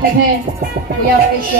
佩佩，不要害羞。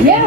Yeah，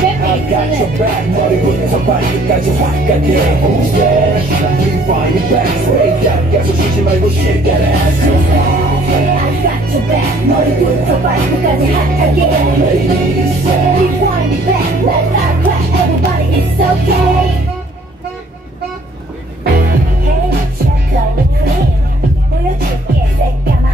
先比真的。 머리부터 발끝까지 화끈해 Who's there? Rewind it back Way down 계속 쉬지 말고 shake that ass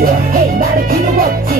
on Hey 말이 필요 없지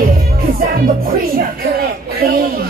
Cause I'm the queen Chocolate queen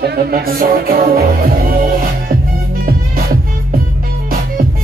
Chocolate queen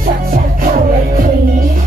Chocolate queen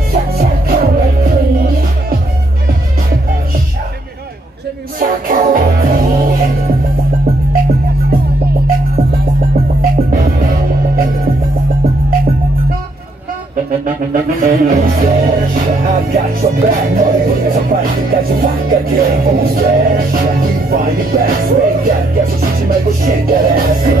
Flash, I got your back Nothing somebody got your back I can't move Flash, we find it back Swing that gas, so shit, you. might go shake that ass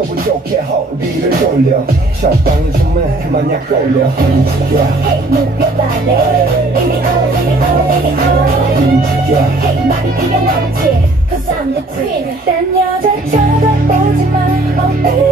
또 부족해 허리를 돌려 적당히 춤을 해만약 돌려 움직여 Hey move your body In the hour, in the hour, in the hour 움직여 Hey 많이 뛰어넘지 Cause I'm the queen 딴 여자 쳐다보지 마 Oh baby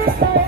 Ha ha ha.